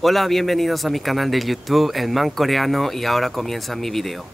Hola, bienvenidos a mi canal de YouTube, El Man Coreano, y ahora comienza mi video.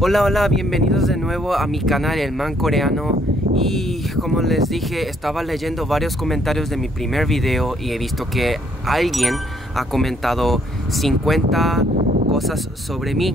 Hola, hola, bienvenidos de nuevo a mi canal El Man Coreano y como les dije, estaba leyendo varios comentarios de mi primer video y he visto que alguien ha comentado 50 cosas sobre mí.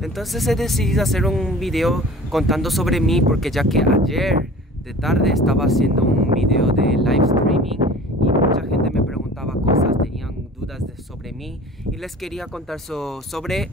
Entonces he decidido hacer un video contando sobre mí porque ya que ayer de tarde estaba haciendo un video de live streaming y mucha gente me preguntaba cosas, tenían dudas sobre mí y les quería contar sobre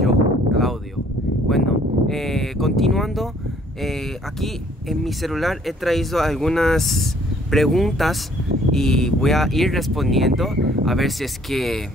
yo, Claudio. Bueno, eh, continuando, eh, aquí en mi celular he traído algunas preguntas y voy a ir respondiendo a ver si es que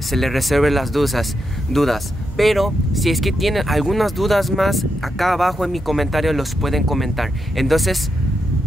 se le reserven las dudas, dudas. Pero si es que tienen algunas dudas más, acá abajo en mi comentario los pueden comentar. Entonces,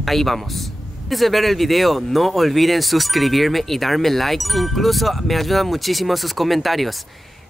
ahí vamos. Antes de ver el video, no olviden suscribirme y darme like. Incluso me ayudan muchísimo sus comentarios.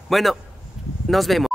Bueno, nos vemos.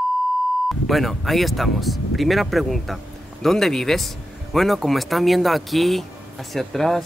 Bueno, ahí estamos. Primera pregunta. ¿Dónde vives? Bueno, como están viendo aquí, hacia atrás,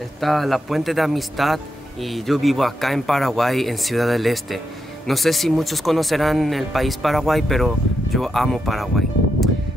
está la Puente de Amistad y yo vivo acá en Paraguay, en Ciudad del Este. No sé si muchos conocerán el país Paraguay, pero yo amo Paraguay.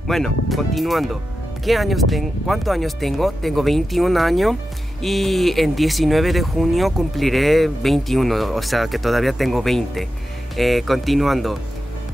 Bueno, continuando. ¿Qué años tengo? ¿Cuántos años tengo? Tengo 21 años y en 19 de junio cumpliré 21, o sea que todavía tengo 20. Eh, continuando.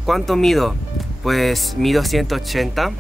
¿Cuánto mido? Pues mido 180.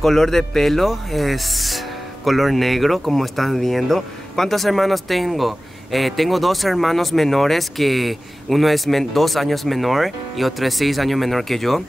Color de pelo es color negro, como están viendo. ¿Cuántos hermanos tengo? Eh, tengo dos hermanos menores que uno es dos años menor y otro es seis años menor que yo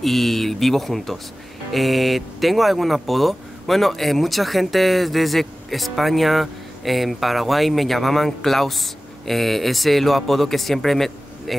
y vivo juntos. Eh, ¿Tengo algún apodo? Bueno, eh, mucha gente desde España, en Paraguay me llamaban Klaus. ese es lo apodo que siempre me,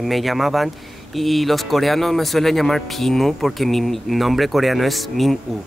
me, llamaban. Y los coreanos me suelen llamar Pinu porque mi nombre coreano es Min U.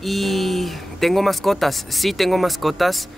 Y tengo mascotas, sí tengo mascotas.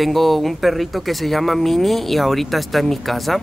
Tengo un perrito que se llama Mini y ahorita está en mi casa.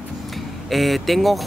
Eh, tengo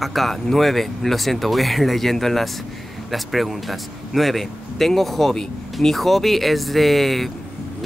acá nueve, lo siento, voy leyendo las, las preguntas. Nueve, tengo hobby. Mi hobby es de,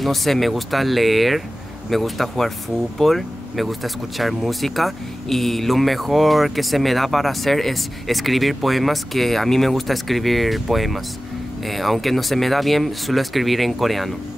no sé, me gusta leer, me gusta jugar fútbol, me gusta escuchar música y lo mejor que se me da para hacer es escribir poemas, que a mí me gusta escribir poemas. Eh, aunque no se me da bien, suelo escribir en coreano.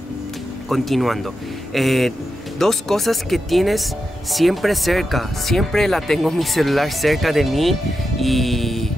Continuando. Eh, dos cosas que tienes siempre cerca. Siempre la tengo mi celular cerca de mí y...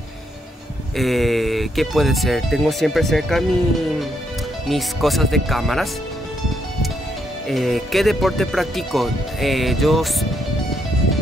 Eh, ¿Qué puede ser? Tengo siempre cerca mis cosas de cámaras. Eh, ¿Qué deporte practico? yo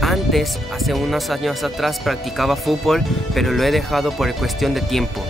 antes, hace unos años atrás, practicaba fútbol, pero lo he dejado por cuestión de tiempo.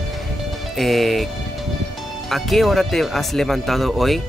¿A qué hora te has levantado hoy?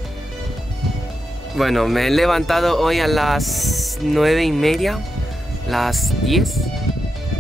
Bueno, me he levantado hoy a las nueve y media, las 10,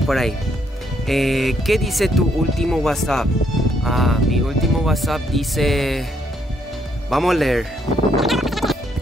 por ahí. Eh, ¿Qué dice tu último WhatsApp? Ah, mi último WhatsApp dice... Vamos a leer.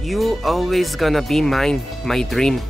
You always gonna be mine, my dream.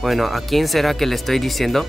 Bueno, ¿a quién será que le estoy diciendo?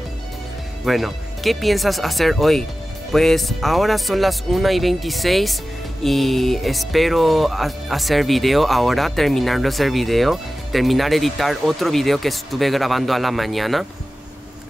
Bueno, ¿qué piensas hacer hoy? Pues ahora son las 1 y 26 y espero hacer video ahora, terminar de hacer video, terminar editar otro video que estuve grabando a la mañana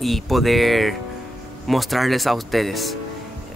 y poder mostrarles a ustedes.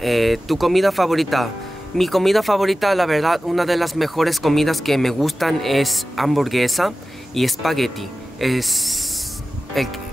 Eh, ¿Tu comida favorita? Mi comida favorita, la verdad, una de las mejores comidas que me gustan es hamburguesa y espagueti. Es,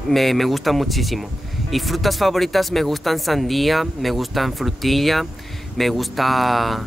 me, me gusta muchísimo. Y frutas favoritas me gustan sandía, me gustan frutilla, me gusta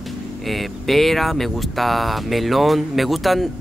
eh, pera, me gusta melón, me gustan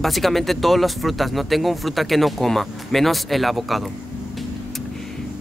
básicamente todas las frutas, no tengo un fruta que no coma, menos el abocado.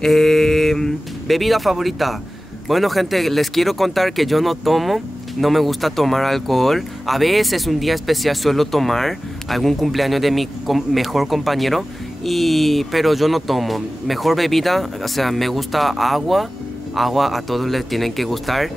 Em, bebida favorita. Bueno gente, les quiero contar que yo no tomo, no me gusta tomar alcohol. A veces un día especial suelo tomar algún cumpleaños de mi mejor compañero, y, pero yo no tomo. Mejor bebida, o sea, me gusta agua, agua a todos les tienen que gustar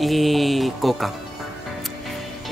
y coca.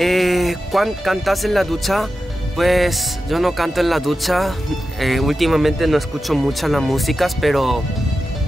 Eh, ¿Cantas en la ducha? Pues yo no canto en la ducha. Eh, últimamente no escucho muchas las músicas, pero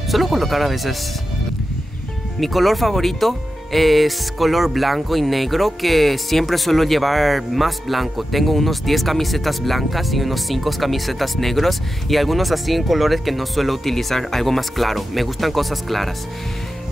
suelo colocar a veces. Mi color favorito es color blanco y negro que siempre suelo llevar más blanco. Tengo unos 10 camisetas blancas y unos 5 camisetas negros y algunos así en colores que no suelo utilizar, algo más claro. Me gustan cosas claras.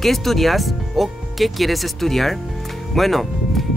¿Qué estudias o qué quieres estudiar? Bueno,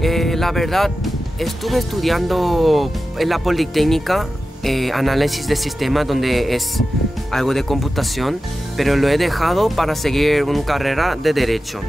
eh, la verdad, estuve estudiando en la Politécnica eh, análisis de sistema donde es algo de computación, pero lo he dejado para seguir una carrera de derecho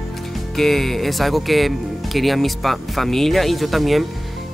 que es algo que quería mi familia y yo también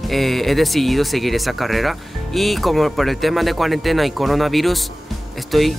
eh, he decidido seguir esa carrera. Y como por el tema de cuarentena y coronavirus, estoy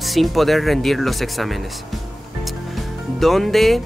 sin poder rendir los exámenes. ¿Dónde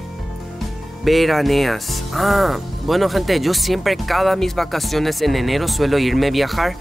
veraneas? Ah, bueno gente, yo siempre cada mis vacaciones en enero suelo irme a viajar.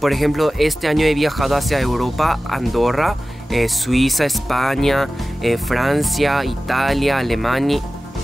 Por ejemplo, este año he viajado hacia Europa, Andorra, eh, Suiza, España, eh, Francia, Italia, Alemania,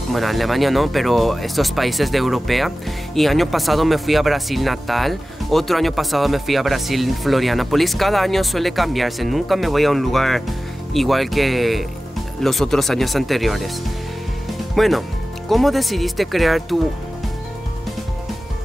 bueno, Alemania no, pero estos países de Europea. Y año pasado me fui a Brasil natal, otro año pasado me fui a Brasil Florianapolis. Cada año suele cambiarse, nunca me voy a un lugar igual que los otros años anteriores. Bueno, ¿cómo decidiste crear tu,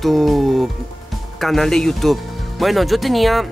tu canal de YouTube? Bueno, yo tenía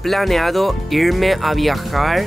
planeado irme a viajar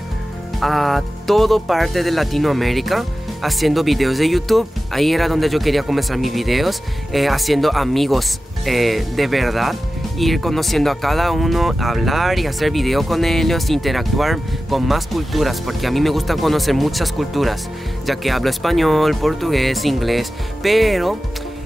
a todo parte de Latinoamérica haciendo videos de YouTube. Ahí era donde yo quería comenzar mis videos, eh, haciendo amigos eh, de verdad, ir conociendo a cada uno, hablar y hacer video con ellos, interactuar con más culturas, porque a mí me gusta conocer muchas culturas, ya que hablo español, portugués, inglés, pero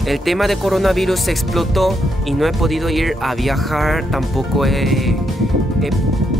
el tema de coronavirus se explotó y no he podido ir a viajar, tampoco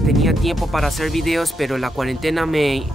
tenía tiempo para hacer videos, pero la cuarentena me,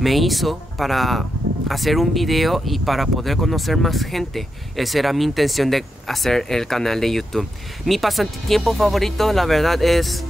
me hizo para hacer un video y para poder conocer más gente. Esa era mi intención de hacer el canal de YouTube. Mi pasatiempo favorito, la verdad, es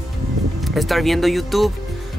estar viendo YouTube.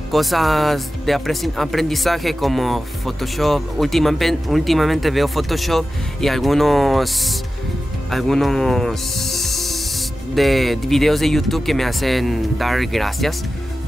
Cosas de aprendizaje como Photoshop. Últimamente, veo Photoshop y algunos, algunos de videos de YouTube que me hacen dar gracias.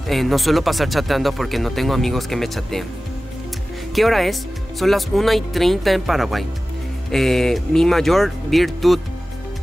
Eh, no suelo pasar chateando porque no tengo amigos que me chatean. ¿Qué hora es? Son las 1 y 30 en Paraguay. Eh, mi mayor virtud,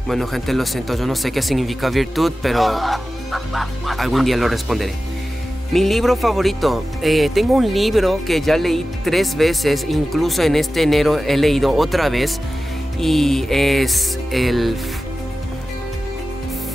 bueno gente lo siento, yo no sé qué significa virtud, pero algún día lo responderé. Mi libro favorito, eh, tengo un libro que ya leí tres veces, incluso en este enero he leído otra vez y es el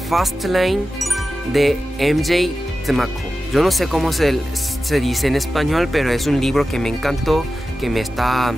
Fastlane de MJ Temaco. Yo no sé cómo se, se dice en español, pero es un libro que me encantó que me está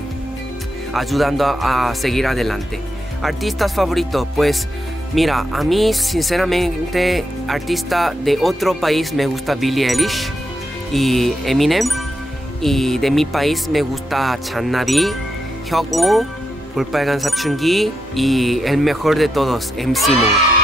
ayudando a, seguir adelante. Artistas favoritos, pues mira, a mí sinceramente artista de otro país me gusta Billie Eilish y Eminem y de mi país me gusta Chan Nabi, Hyuk Pulpaegan Sachungi y el mejor de todos, MC Moon.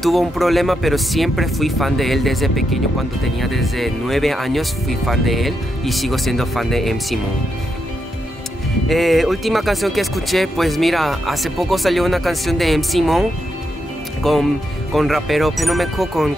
Tuvo un problema, pero siempre fui fan de él desde pequeño, cuando tenía desde 9 años fui fan de él y sigo siendo fan de MC Moon. Eh, última canción que escuché, pues mira, hace poco salió una canción de MC Moon con, con rapero Penomeco, con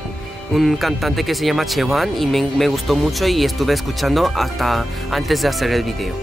un cantante que se llama Chewan y me, me gustó mucho y estuve escuchando hasta antes de hacer el video.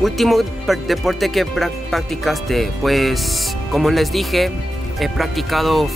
Último deporte que practicaste, pues como les dije, he practicado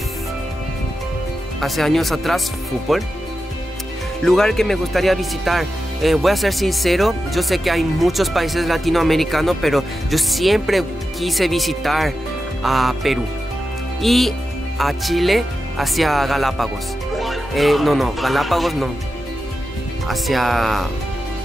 hace años atrás fútbol. Lugar que me gustaría visitar. Eh, voy a ser sincero, yo sé que hay muchos países latinoamericanos, pero yo siempre quise visitar a Perú y a Chile hacia Galápagos. Eh, no, no, Galápagos no. Hacia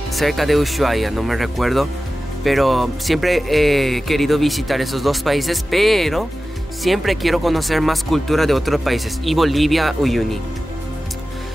cerca de Ushuaia, no me recuerdo. Pero siempre he querido visitar esos dos países, pero Siempre quiero conocer más cultura de otros países y Bolivia, Uyuni.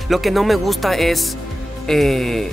Lo que no me gusta es eh,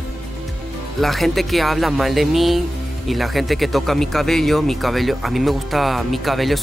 la gente que habla mal de mí y la gente que toca mi cabello. Mi cabello, a mí me gusta mi cabello,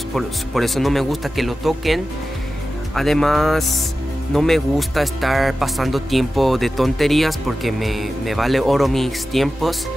por, eso no me gusta que lo toquen. Además, no me gusta estar pasando tiempo de tonterías porque me vale oro mis tiempos.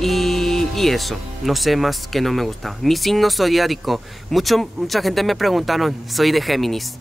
Y, eso, no sé más que no me gusta. Mi signo zodiático, mucho, mucha gente me preguntaron, soy de Géminis.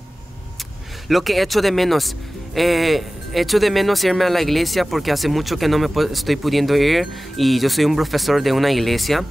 Lo que he hecho de menos, eh, echo de menos irme a la iglesia porque hace mucho que no me estoy pudiendo ir y yo soy un profesor de una iglesia.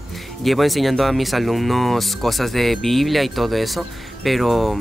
Llevo enseñando a mis alumnos cosas de Biblia y todo eso, pero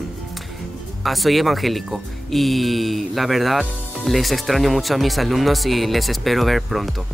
ah, soy evangélico y la verdad les extraño mucho a mis alumnos y les espero ver pronto.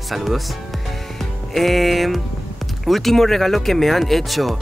Saludos. Em, último regalo que me han hecho.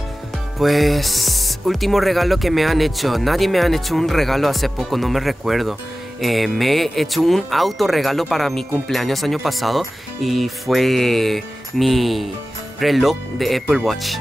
Pues último regalo que me han hecho. Nadie me han hecho un regalo hace poco, no me recuerdo. Eh, me he hecho un auto regalo para mi cumpleaños año pasado y fue mi reloj de Apple Watch.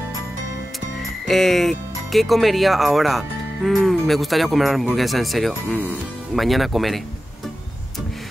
Eh, ¿Qué comería ahora? Mm, me gustaría comer hamburguesa en serio. Mm, mañana comeré.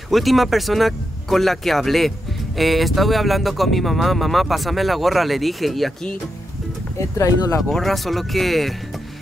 Última persona con la que hablé. Eh, estaba hablando con mi mamá. Mamá, pásame la gorra, le dije. Y aquí he traído la gorra, solo que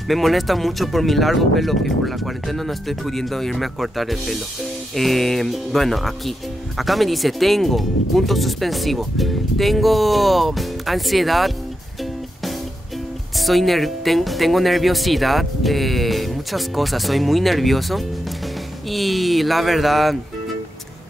me molesta mucho por mi largo pelo, que por la cuarentena no estoy pudiendo irme a cortar el pelo. Eh, bueno, aquí. Acá me dice, tengo, punto suspensivo. Tengo ansiedad. Soy tengo nerviosidad de muchas cosas. Soy muy nervioso. Y la verdad...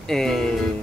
Eh,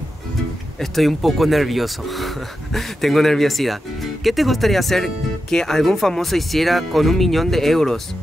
estoy un poco nervioso. tengo nerviosidad. ¿Qué te gustaría hacer que algún famoso hiciera con un millón de euros?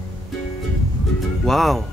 ¡Wow!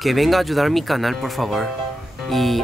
Que venga a ayudar mi canal, por favor. Y,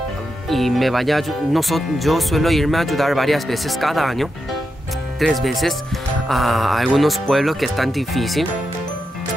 me vaya. No yo suelo irme a ayudar varias veces cada año. Tres veces a algunos pueblos que están difícil.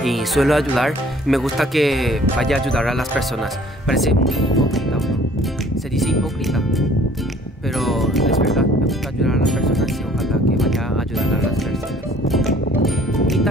Y suelo ayudar. Me gusta que vaya a ayudar a las personas. Parece muy hipócrita.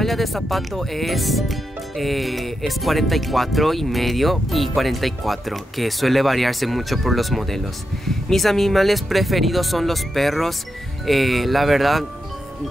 Talla de zapato es, eh, es 44 y medio y 44, que suele variarse mucho por los modelos. Mis animales preferidos son los perros. Eh, la verdad,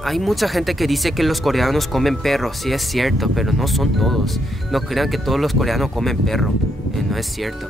hay mucha gente que dice que los coreanos comen perros, sí es cierto, pero no son todos. No crean que todos los coreanos comen perro, eh, no es cierto.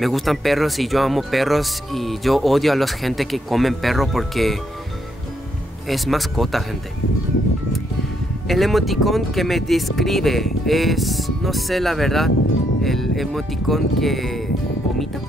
Me gustan perros y yo amo perros y yo odio a la gente que comen perro porque es mascota, gente. El emoticón que me describe es, no sé la verdad, el emoticón que vomita.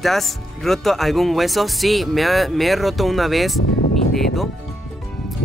¿Te has roto algún hueso? Sí, me, he roto una vez mi dedo.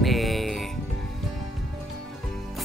Eh,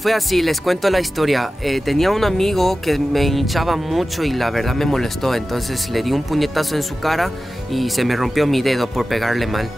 fue así, les cuento la historia. Eh, tenía un amigo que me hinchaba mucho y la verdad me molestó. Entonces le di un puñetazo en su cara y se me rompió mi dedo por pegarle mal.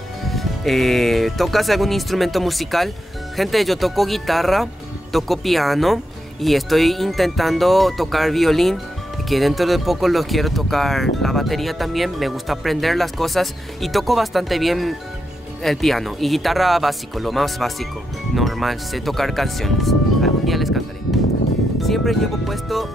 Eh, ¿Tocas algún instrumento musical? Gente, yo toco guitarra, toco piano y estoy intentando tocar violín. Que dentro de poco lo quiero tocar la batería también. Me gusta aprender las cosas y toco bastante bien el piano y guitarra básico, lo más básico, normal, sé tocar canciones. Algún día les cantaré. Siempre llevo puesto,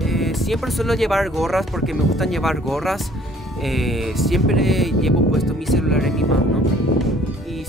eh, siempre suelo llevar gorras porque me gustan llevar gorras. Eh, siempre llevo puesto mi celular en mi mano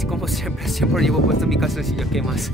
como siempre, siempre llevo puesto mi calzoncillo, ¿qué más?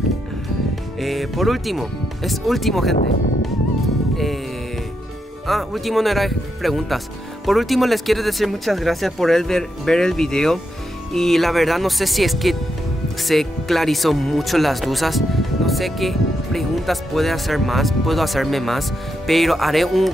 Eh, por último, es último gente. ah, último no era preguntas. Por último les quiero decir muchas gracias por el ver, ver el video. Y la verdad no sé si es que se clarizó mucho las dudas. No sé qué preguntas puede hacer más, puedo hacerme más, pero haré un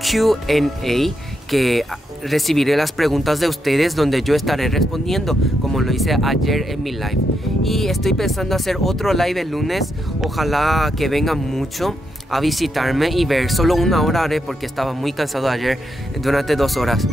QA que recibiré las preguntas de ustedes donde yo estaré respondiendo como lo hice ayer en mi live y estoy pensando hacer otro live el lunes ojalá que vengan mucho a visitarme y ver solo una hora haré porque estaba muy cansado ayer durante dos horas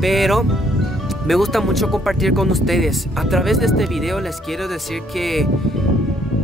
pero me gusta mucho compartir con ustedes. A través de este video les quiero decir que,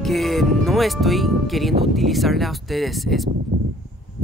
que no estoy queriendo utilizarle a ustedes. Es,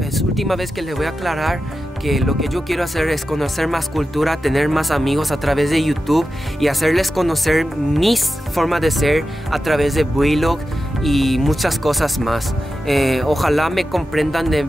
es última vez que les voy a aclarar que lo que yo quiero hacer es conocer más cultura, tener más amigos a través de YouTube y hacerles conocer mis formas de ser a través de Vlog y muchas cosas más. Eh, ojalá me comprendan de,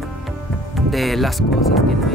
de las cosas que no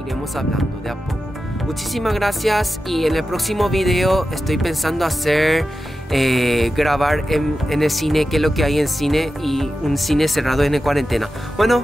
iremos, hablando de a poco. Muchísimas gracias y en el próximo video estoy pensando hacer eh, grabar en, en, el cine, qué es lo que hay en cine y un cine cerrado en cuarentena. Bueno,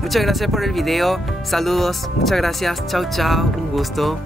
muchas gracias por el video, saludos, muchas gracias, chao chao, un gusto.